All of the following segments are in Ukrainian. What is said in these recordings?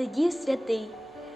сидів святий,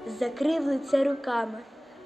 закрив лице руками,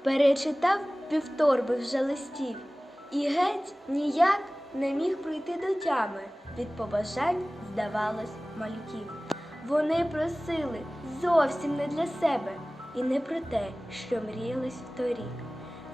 перечитав півторби вже листів, і геть ніяк не міг прийти до тями від побажань, здавалось, малюків. Вони просили зовсім не для себе і не про те, що мріялись в торік.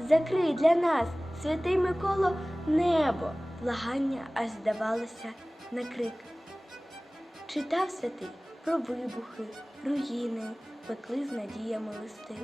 Закрий для нас, святий Миколо, небо, благання аж здавалося на крик. Читав святий про вибухи, руїни, пекли з надіями листи.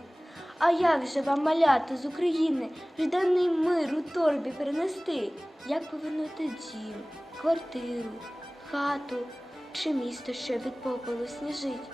А як же вам, малято з України, жданий мир у торбі перенести? Як повернути дім, квартиру, хату чи місто, що від попелу сніжить?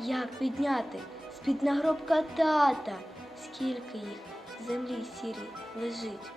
Як підняти з-під нагробка тата, скільки їх в землі сірій лежить?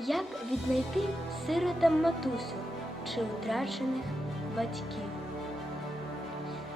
Як віднайти сиротам матусю чи утрачених батьків?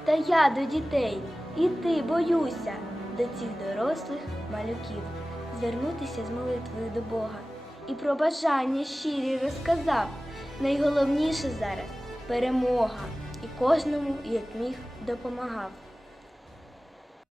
Та я до дітей. І ти боюся. До цих дорослих малюків, звернутися з молитвою до Бога. І про бажання щирі розказав. Найголовніше зараз перемога, і кожному як міг допомагав.